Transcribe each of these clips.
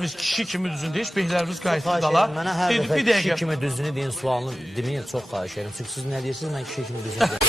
Beylərimiz kişi kimi düzün deyir, beylərimiz qayıtsız dala. edirəm, mənə hər Dedi, dəfə bir kişi kimi düzünü deyin sualını demeyin çox xahiş edirəm. Çünki siz nə deyirsiniz, mən kişi kimi düzünü deyirəm.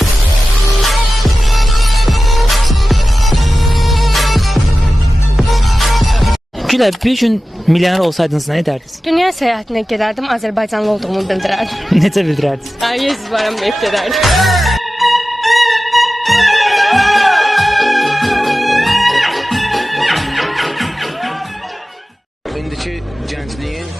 Gülə, bir gün milyoner olsaydınız nə edərdiniz? Dünya səyahətinə gedərdim, Azərbaycanlı olduğumu bildirərdim. Necə bildirərdiniz? Əziz varam deyib gedərdim.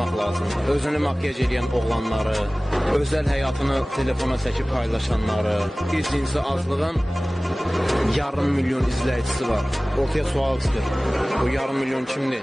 Yandırmaq lazımdır. Özünü makyaj edən oğlanları, özəl həyatını telefona çəkib paylaşanları, bir cinsi azlığın yarım milyon izləyicisi var. Ortaya sual çıxır. Bu yarım milyon kimdir?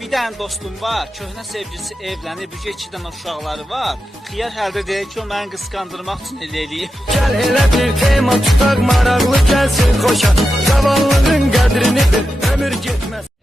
Bir dənə dostum var, köhnə sevgilisi evlənib, bir iki dənə uşaqları var. Xiyar həldə deyir ki, o məni qısqandırmaq üçün elə eləyib. Gel hele bir tema tutak maraqlı gelsin koşa Zavallının qədrini bil ömür gitmez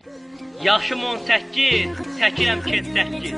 Yaşım 18, çəkirəm kentdəki.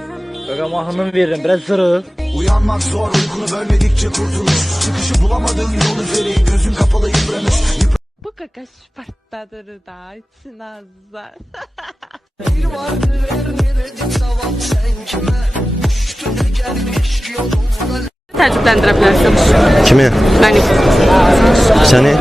Mahnımı verirəm, biraz zırıq. Uyanmak zor uykunu bölmedikçe kurtuluş Çıkışı bulamadığın yol üzeri gözün kapalı yıpranış Bu kaka partladır da için azlar. Təəccübləndirə bilərsən. Kimi? Məni. Səni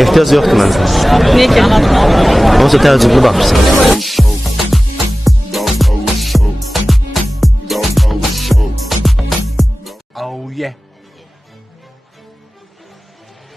ehtiyac yoxdur mənə. Niyə ki? Onsuz təəccüblü baxırsan.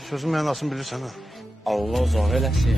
Sözün mənasını bilirsən ha. Allah uzaq eləsin.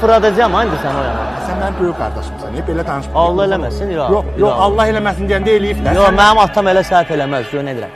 Fıradacağım hangi sən o yana? Sən mənim böyük qardaşımsan. Niyə belə danışmırsan? Allah eləməsin, yox. Yox, yox, Allah eləməsin deyəndə eləyib də. Yox, mənim atam elə səhv eləməz, gör nə edirəm.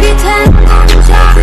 Ben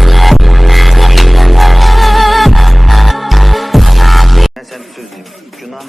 Günah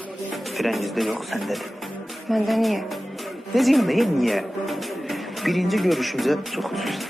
frengizde yok sendedir Məndə niyə? Ne diyeyim ne niye? Birinci görüşümüze çok özür dilerim.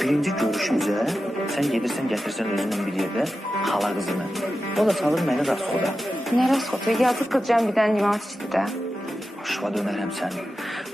Birinci görüşümüze sen gelirsen getirsen özünün bir yerde hala kızını. O da salır beni raskoda. Nə rasxotu? Yazıq qızcan bir dənə limonat içdi də. Aşıva dönerəm sən.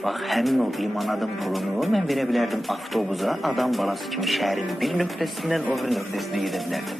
Bax, həmin o limonadın pulunu mən verə bilərdim avtobusa, adam balası kimi şəhərin bir nöqtəsindən o bir nöqtəsinə gedə bilərdim.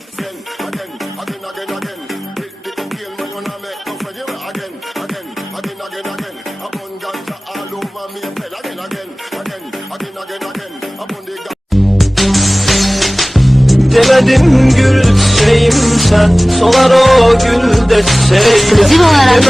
Demədim gül çiçeğim sen, solar o gül de çiçeğim.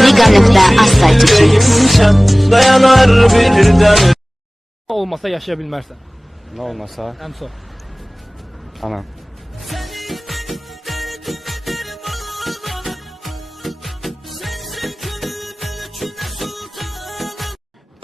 Liqanlıqda az sayt üçün. sen, dayanar birden. Olmasa yaşaya bilmərsən. Nə olmasa? Ən son. Anam.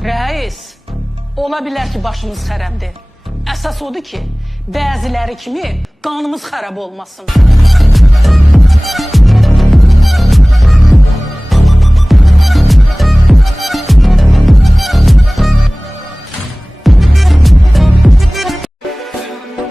Rəis, ola bilər ki, başımız xərəbdir. Əsas odur ki, bəziləri kimi qanımız xarab olmasın.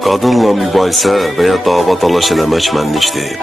Qadınla mübahisə və ya dava dalaş eləmək mənlik deyil.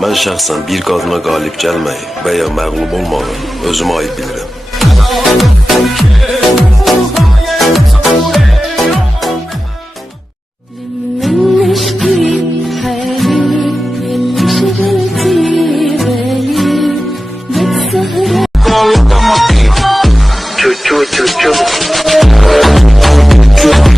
Mən şəxsən bir qadına qalib gəlməyi və ya məğlub olmağı özümə ayıb bilirəm.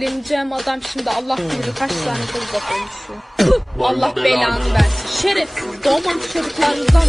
Evleneceğim adam şimdi Allah bilir kaç tane kızla konuşuyor. Allah belanı versin. Şerefsiz doğmamış çocuklarımızdan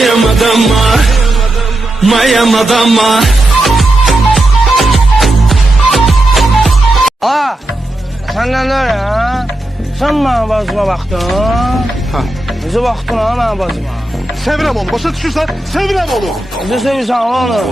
Mayamadama, mayamadama. Aa, səndən öyle ha? Sən mənə bacıma baxdın? Ha. Necə baxdın ha mənə bacıma? Sevirəm onu. Başa lan onu?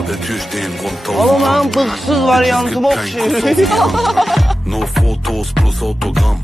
da düz deyil Oğlum mənim bıxsız variantımı oxşayır. No photos plus autogram.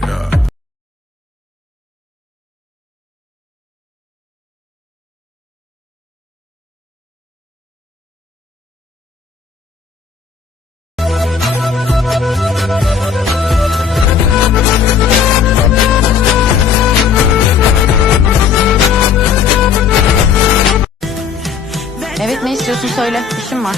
İstiyorsun söyle. İşim var.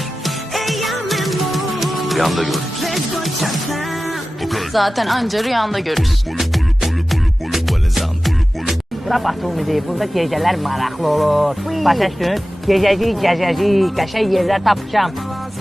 Rüyamda gördüm. Zaten anca rüyanda görürsün. Bura Batumidir. Burada gecələr maraqlı olur. Başa düşdünüz? Gecəcik, gecəcik, qəşəng yerlər tapacağam.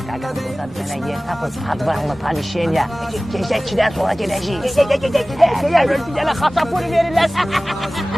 Burada bir dənə yer tapıb, padvarlı panişenya. Gecə 2-dən sonra gedəcəyik. Gecə, gecə, gecə. Hər bir dənə xasapuri verirlər.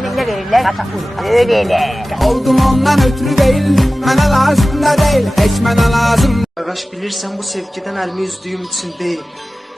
Nə verirlər? Xasapuri. Öyle. Oldum ondan ötürü değil, mənə lazım da değil, heç mənə lazım. Qardaş bilirsən bu sevgidən əlimi üzdüyüm üçün deyil.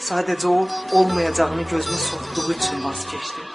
Sadəcə o olmayacağını gözümə soxduğu üçün vaz keçdim.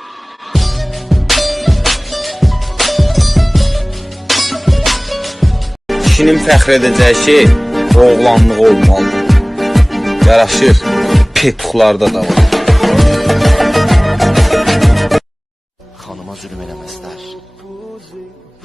Kişinin fəxr edəcəyi şey oğlanlığı olmalıdır. Yaraşır, petuqlarda da var. Xanıma zülm eləməzlər.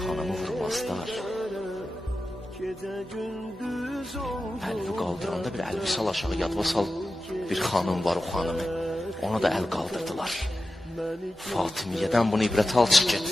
Xanımı vurmazlar. Əlvi qaldıranda bir əlvi sal aşağı yadıma sal. Bir xanım var o xanımı. Ona da əl qaldırdılar. Fatimiyədən bunu ibrət al çıx get.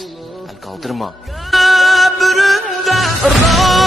Əl qaldırma. Ömründə rahat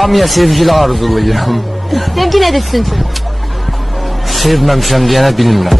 Hamıya sevgili arzulayıram. Sevgi nedir sizin için? Sevməmişəm deyənə bilmirəm.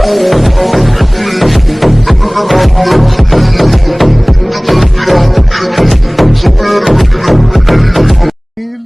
Dil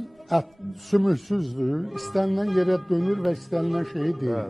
sümüksüzdür, istənilən yerə dönür və istənilən şeyi deyir.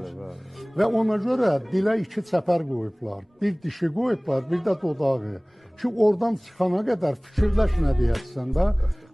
Və ona görə dilə iki çəpər qoyublar. Bir dişi qoyublar, bir də dodağı. Ki oradan çıxana qədər fikirləş nə deyəcəksən də.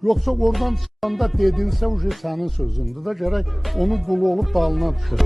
Yoxsa oradan çıxanda dedinsə uje sənin sözündür də gərək onun qulu olub dalına düşür.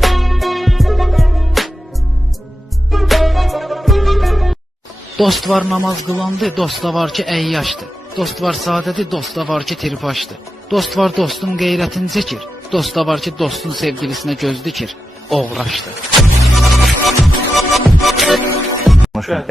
Dost var namaz qılandı, dost da var ki əyyaşdır. Dost var sadədir, dost da var ki tirpaşdır. Dost var dostun qeyrətini çəkir. Dost da var ki dostun sevgilisinə göz dikir. Oğraşdır.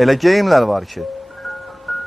Elə geyimlər var ki,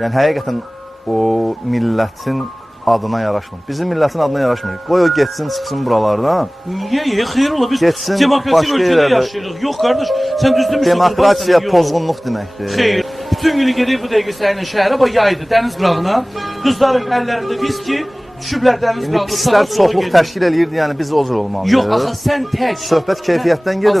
yəni həqiqətən o millətin adına yaraşmır. Bizim millətin adına yaraşmır. Qoy o getsin, çıxsın buralardan. Niye? Xeyr ola biz Getsin, demokratik ölkədə yaşayırıq. Yox qardaş, sən düzdür mü? Demokratiya pozğunluq deməkdir. Xeyr. Bütün günü gedib bu dəqiqə sənin şəhərə, bax yaydı, dəniz qırağına. Qızların əllərində viski, düşüblər dəniz İndi qırağına. pislər çoxluq təşkil eləyirdi, yəni biz o cür olmalıyıq. Yox, axı sən tək. Söhbət keyfiyyətdən gedir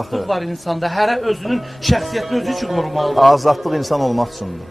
axı. Azadlıq var insanda. Hərə özünün şəxsiyyətini özü üçün qorumalıdır. Azadlıq insan olmaq üçündür.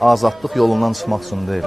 Azadlıq yolundan çıxmaq üçün deyil.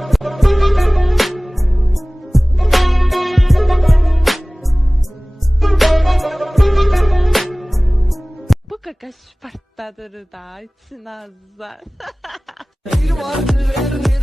Bu kaka partladır da için azlar. Bir vardır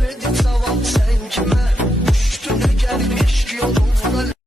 verir, savam sen kime? Üstüne gelmiş yoluna